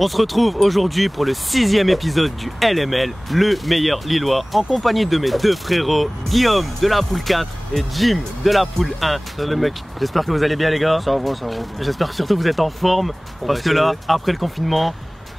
On se retrouve aujourd'hui pour le sixième épisode du LML, le meilleur Lillois, en compagnie de mes deux frérots, Guillaume de la poule 4 et Jim de la poule 1. Salut mec. J'espère que vous allez bien les gars. Ça va, ça va. J'espère que surtout vous êtes en forme, On parce que là, après le confinement,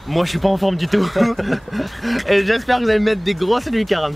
moi je suis pas en forme du tout. et j'espère que vous allez mettre des grosses lucarnes.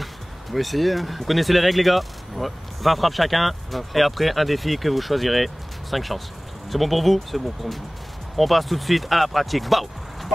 On va essayer. Hein. Vous connaissez les règles les gars? Ouais. 20 frappes chacun, 20 frappes. et après un défi que vous choisirez, 5 chances. C'est bon pour vous? C'est bon pour nous. On passe tout de suite à la pratique. Bao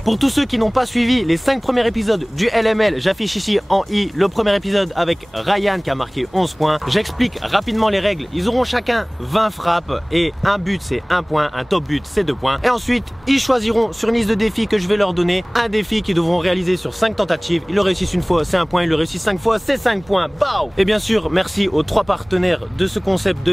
pour tous ceux qui n'ont pas suivi les 5 premiers épisodes du LML, j'affiche ici en i le premier épisode avec Ryan qui a marqué 11 points. J'explique rapidement les règles. Ils auront chacun 20 frappes et un but c'est 1 point, un top but c'est 2 points. Et ensuite, ils choisiront sur une liste de défis que je vais leur donner un défi qu'ils devront réaliser sur 5 tentatives. Ils le réussissent une fois, c'est 1 point. Ils le réussissent 5 fois, c'est 5 points. Bao Et bien sûr, merci aux trois partenaires de ce concept de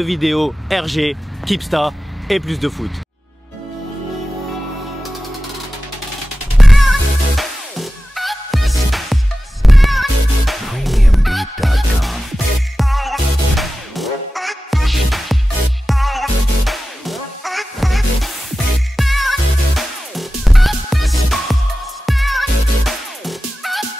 vidéo RG, Keepstar et plus de foot.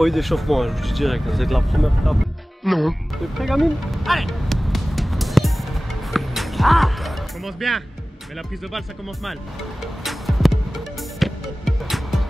Pas eu d'échauffement, hein, je vous dis direct. C'est la première frappe. Non. T'es prêt Gamine commence bien, mais la prise de balle ça commence mal.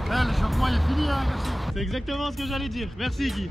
L'échauffement il est fini hein, merci. C'est exactement ce que j'allais dire. Merci Guy.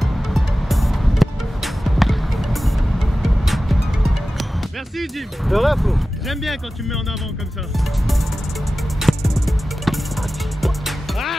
Merci Jim. De. J'aime bien quand tu me mets en avant comme ça.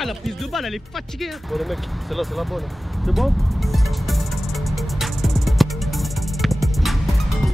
Ah, la prise de balle, elle est fatiguée. hein. Bon les mecs, celle-là c'est la bonne. C'est bon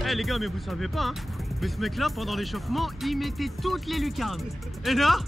Eh les gars, mais vous savez pas, hein Mais ce mec-là, pendant l'échauffement, il mettait toutes les lucarnes. Et là,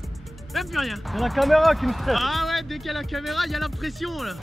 même plus rien. C'est la caméra qui me stresse. Ah ouais, dès qu'il y a la caméra, il y a la pression là.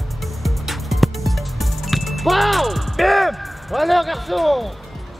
Alors garçon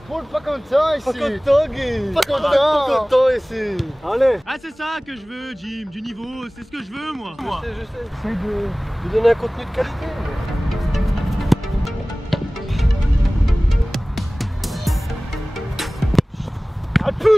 Paul pas content ici Pas content Guy Pas content Pas content ici Allez Ah c'est ça que je veux, Jim, du niveau, c'est ce que je veux moi. Je sais, je sais. Essaye de, de donner un contenu de qualité.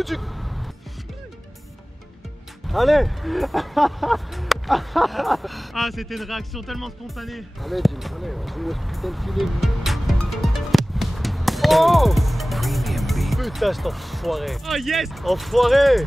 Du... Allez Ah, c'était une réaction tellement spontanée. Allez Jim, allez, on joue ce putain de filet. Oh Putain, cet enfoiré Oh yes Enfoiré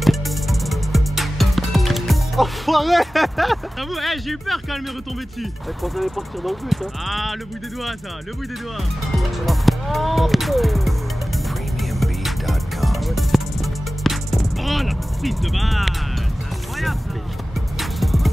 Enfoiré J'avoue, eh, j'ai eu peur quand elle m'est retombée dessus. Elle pensait aller partir dans le but, hein Ah, le bout des doigts ça, le bout des doigts. Oh, la prise de balle, c'est incroyable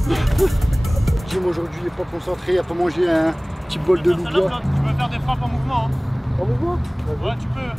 ça. Jim aujourd'hui il est pas concentré, il a pas mangé un petit bol de louga. Tu peux faire des frappes en mouvement. Hein. Vous voit Ouais, tu peux.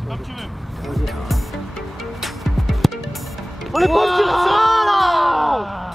C'est comme tu veux. On est pas sur ça là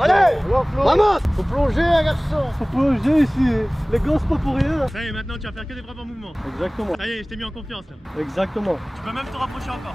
Allez. Maman Faut plonger un garçon. Faut plonger ici. Les gars c'est pas pour rien. Ça y est, maintenant tu vas faire que des frappes en mouvement. Exactement. Ça y est, je t'ai mis en confiance là. Exactement. Tu peux même te rapprocher encore.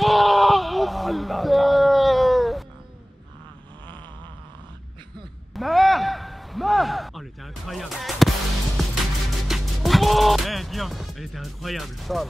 Oh Merde Merde Oh, elle était incroyable. Elle était incroyable. Oh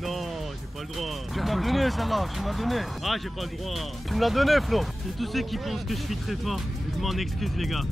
non, j'ai pas le droit. Tu me l'as donné celle-là, tu me l'as donné Ah, j'ai pas le droit. Tu me l'as donné Flo Pour tous ceux qui pensent que je suis très fort, je m'en excuse les gars.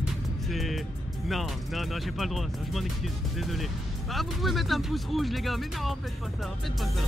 C'est... Non, non, non, j'ai pas le droit ça, je m'en excuse, désolé. Ah, vous pouvez mettre un pouce rouge les gars, mais non, faites pas ça, faites pas ça.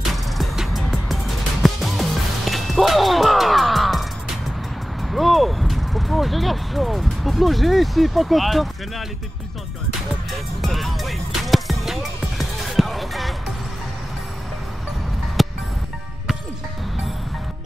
Flo Faut plonger garçon Faut plonger ici, pas comme Ah, ça celle-là, elle était puissante quand même.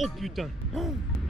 Oh putain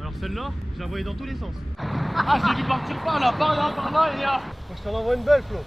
Alors celle-là, je la voyais dans tous les sens. Ah, je l'ai vu partir par là, par là, par là et là je t'en envoie une belle Flo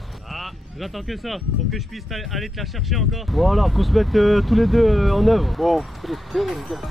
J'attends que ça, pour que je puisse aller te la chercher encore. Voilà, qu'on se mette euh, tous les deux euh, en œuvre. Bon, les gars.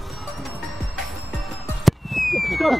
Oh putain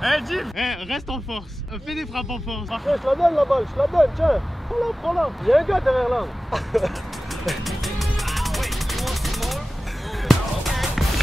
Eh Jim! Eh reste en force. Fais des frappes en force. Je la donne la balle, je la donne, tiens. Prends-la, prends-la. Il y a un gars derrière là.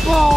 Oh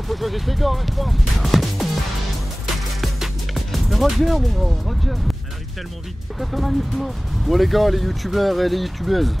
Non, faut choisir ses gars, hein, je pense C'est Roger mon Roger. Elle arrive tellement vite. Bon les gars, les youtubeurs et les youtubeuses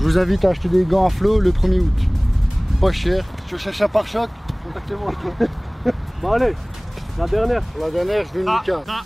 Je vous invite à acheter des gants à Flo le 1er août. Pas cher, si tu cherches un pare-choc. Contactez-moi. bon allez, la dernière. La dernière, je vais ah, Lucas. Ah,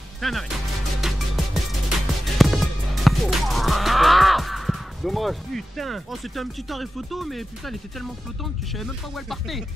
Dommage. Putain Oh c'était un petit arrêt photo mais putain elle était tellement flottante que je savais même pas où elle partait.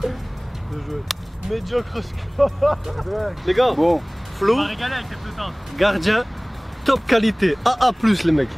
Bien joué. Médiocre Les gars Bon. Flo. On va régaler avec tes flottantes. Gardien, top qualité. AA+, les mecs.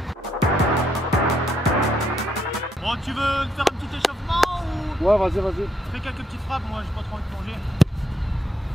Bon tu veux faire un petit échauffement Ouais, vas-y, vas-y. Fais quelques petites frappes, moi j'ai pas trop envie de plonger.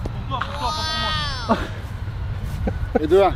Pour toi, pour toi, pas pour moi. Et de 1.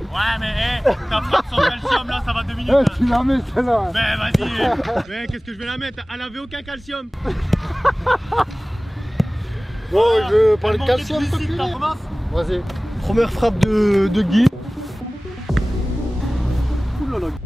Ouais, mais hé, hey, ta frappe sans calcium là, ça va 2 minutes. Ouais, tu la mets celle-là. Mais vas-y. mais qu'est-ce que je vais la mettre? Elle avait aucun calcium. Bon, je veux parler de calcium. Vas-y. Première frappe de, de Guy.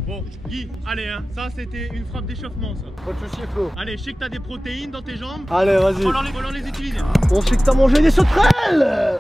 Bon, Guy, allez, hein, ça c'était une frappe d'échauffement, ça. Pas de soucis, Flo. Allez, je sais que t'as des protéines dans tes jambes. Allez, vas-y. Faut les, les utiliser. On sait que t'as mangé des sauterelles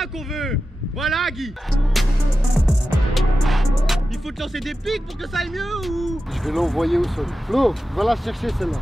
ça qu'on veut Voilà, Guy Il faut te lancer des pics pour que ça aille mieux ou? Je vais l'envoyer au sol. Flo, va la chercher celle-là.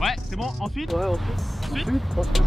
Ouais, c'est bon. Ensuite? Ouais, ensuite. Ensuite, ensuite.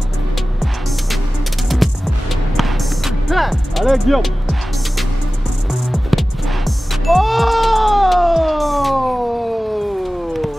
Allez Guillaume Oh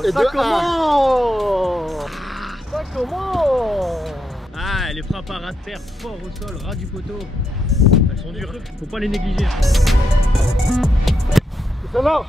Et Ça commence Ça Ah, les frappes à ras de terre, fort au sol, ras du poteau. Elles sont dures, faut pas les négliger. C'est là.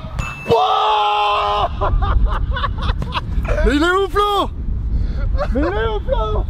Mais il est où Flo? Mais il est où Flo?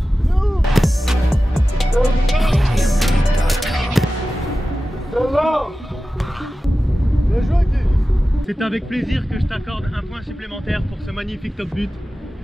C'est avec plaisir que je t'accorde un point supplémentaire pour ce magnifique top but.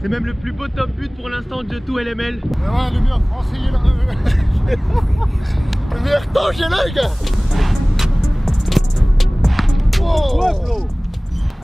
C'est même le plus beau top but pour l'instant de tout LML. ouais, le meilleur français est là. le meilleur temps j'ai là les gars oh.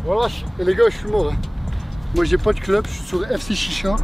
Voilà, et les gars je suis mort. Hein. Moi j'ai pas de club, je suis sur FC Chicha.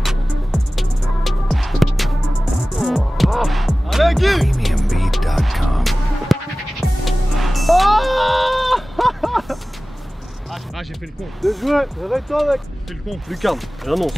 Ah, j'ai fait le con. Bien joué, réveille-toi mec. J'ai fait le con. Plus calme, j'annonce.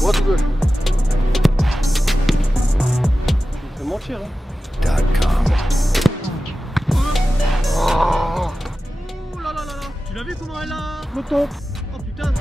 Droite ou gauche Tu me fais mentir hein. Oh. oh là là là là Tu l'as vu comment elle a Le top Oh putain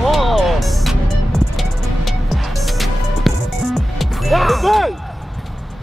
Oh Ah,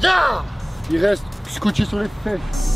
yeah Il reste scotché sur les fesses.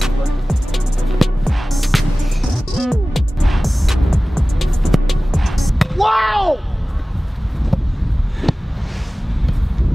Waouh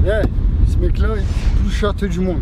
Yeah, ce mec-là, est le plus château du monde.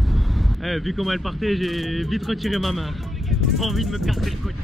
Eh, vu comment elle partait, j'ai vite retiré ma main. Pas envie de me casser le coude.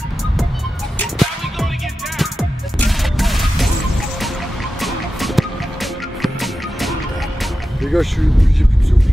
Les gars, je suis, j'ai plus de souffle.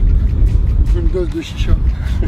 Une dose de chicha.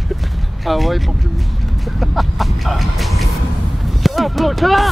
ah ouais, pour plus Ah Flo, tiens là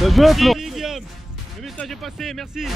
Bien joué Flo? Message est passé, merci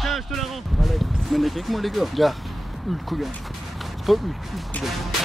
Tiens, je te la rends Allez, menez avec moi les gars Regarde, Hulk Hogan. C'est pas Hulk, Hulk Hogan.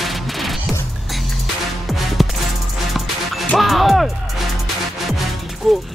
Ah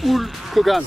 Hulk Hogan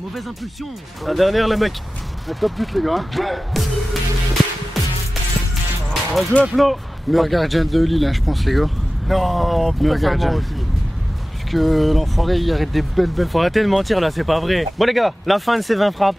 mauvaise impulsion. La dernière, les mecs. Un top but, les gars. Hein. On va jouer, Flo. Meilleur gardien de Lille, hein, je pense, les gars. Non, meilleur gardien aussi. Parce que l'enfoiré, il arrête des belles, belles. Faut arrêter de mentir là, c'est pas vrai. Bon, les gars, la fin de ces 20 frappes.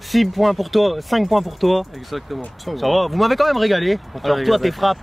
6 points pour toi, 5 points pour toi. Exactement. Ça Ça va, vous m'avez quand même régalé. Alors toi, régalé. tes frappes.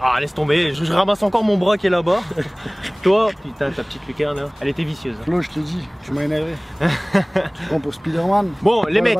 Ah, laisse tomber, je, je ramasse encore mon bras qui est là-bas. toi, putain, ta petite lucarne, hein, elle était vicieuse. Flo, je te dis, tu m'as énervé. tu prends pour Spider-Man Bon, les mecs,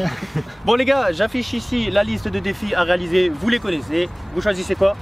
bon les gars, j'affiche ici la liste de défis à réaliser. Vous les connaissez. Vous choisissez quoi?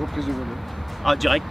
Reprise de volet. Ah, direct.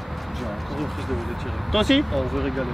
De tiré. Toi aussi Ah, on veut régaler.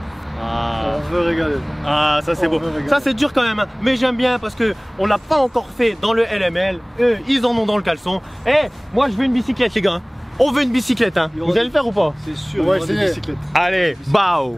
Ah. On veut régaler. Ah, ça c'est On beau. Ça c'est dur quand même, hein. mais j'aime bien parce que on l'a pas encore fait dans le LML. Eux, ils en ont dans le caleçon. Eh, moi je veux une bicyclette, les gars. hein. On veut une bicyclette, hein. Vous allez le faire ou pas C'est sûr, On aura des essayer. bicyclettes. Allez, bao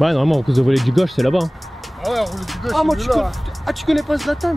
Ouais, normalement, en cause de voler du gauche, c'est là-bas. hein. Ah ouais, on roule du gauche. Ah, moi, c'est tu, ah, tu connais pas Zlatan?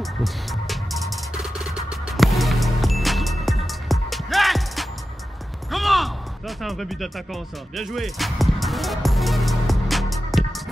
Ça, c'est un vrai but d'attaquant, ça. Bien joué.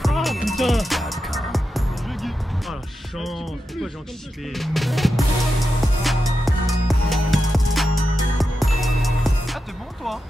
Oh putain. Oh la chance. Pourquoi j'ai anticipé Ah, t'es bon, toi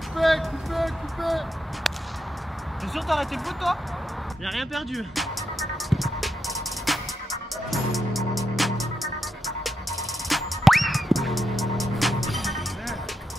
Coupé, coupé, coupé. T'es sûr t'as arrêté le foot, toi? Y'a rien perdu.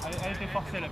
Elle, était forcée, la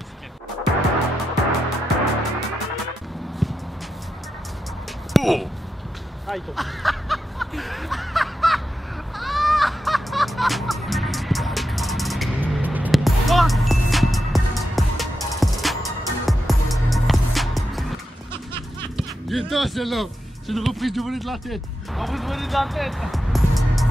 est temps, celle-là. C'est une reprise du volet de la tête. On vous voler de la tête.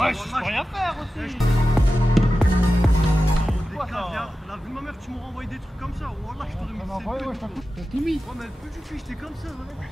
Ouais, je peux rien faire aussi. Quoi, ça La vie de ma mère, tu m'aurais envoyé des trucs comme ça. Wallah, je t'aurais mis ouais, ouais, de je tout mis. Ouais, mais peu du cul, j'étais comme ça, ouais.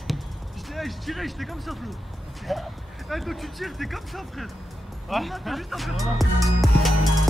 J'étais, je tirais, j'étais comme ça, Flo. Eh, toi, tu tires, t'es comme ça, frère. T'as juste à faire ça.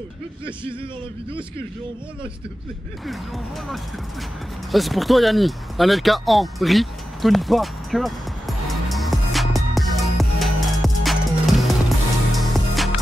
Flo, peux préciser dans la vidéo ce que je lui envoie là, s'il te plaît. Ce que je lui envoie là, s'il te plaît. Ça, c'est pour toi, Yanni. Anelka Henri. Tony pas. Que.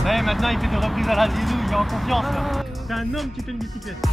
Ouais, maintenant il fait des reprises à la zizou, il est en confiance. là. C'est un homme qui fait une bicyclette.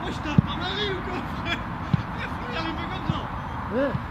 Oh, je tape ou quoi, il comme ça.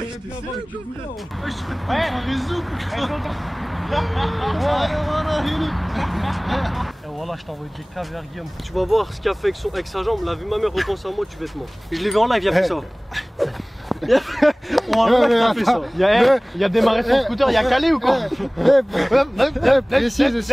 Eh, Eh. Tu vas voir ce qu'il a fait avec, sa jambe. La vu ma mère repense à moi, tu mort. Et je l'ai vu en live, il a fait ça. On Ouais, mais a fait ça. Il y a, Mais- il a démarré son scooter, il y a calé ou quoi Précise aussi.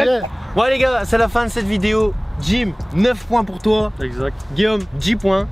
Bon les gars, c'est la fin de cette vidéo. Jim, 9 points pour toi. Exact. Guillaume, 10 points.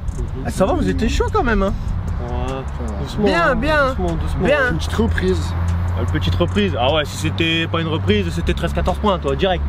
Ah, ça va, vous étiez chaud quand même. Hein Ouais. Doucement, Bien, bien. Doucement, doucement. Bien. Une petite reprise. Une petite reprise. Ah ouais, si c'était pas une reprise, c'était 13-14 points, toi, direct.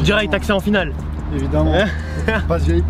Direct, accès en finale. Évidemment. Passe VIP.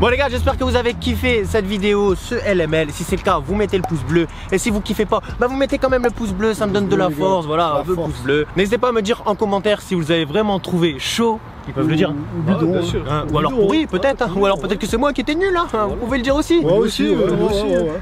Bon les gars, j'espère que vous avez kiffé cette vidéo, ce LML. Si c'est le cas, vous mettez le pouce bleu. Et si vous kiffez pas, bah vous mettez quand même le pouce bleu, ça me donne de la force. Voilà, La un peu force. pouce bleu. N'hésitez pas à me dire en commentaire si vous avez vraiment trouvé chaud. Ils peuvent le dire. Ou Ah, bidon. sûr. Hein, ou alors pourri peut-être, hein. ou alors peut-être que c'est moi qui étais nul, hein. vous pouvez le dire aussi. Ouais, aussi, ouais, ouais, ouais, aussi, ouais, ouais.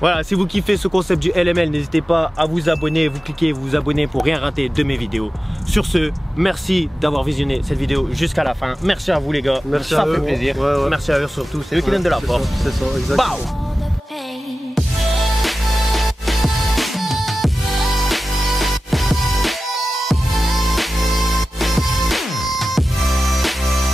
Voilà, si vous kiffez ce concept du LML, n'hésitez pas à vous abonner, vous cliquez, vous vous abonnez pour rien rater de mes vidéos. Sur ce, merci d'avoir visionné cette vidéo jusqu'à la fin. Merci à vous les gars, Merci ça à fait eux. plaisir. Ouais, ouais. Merci à eux surtout, c'est eux qui Ouais, donnent de la force. C'est ça, exact. Bao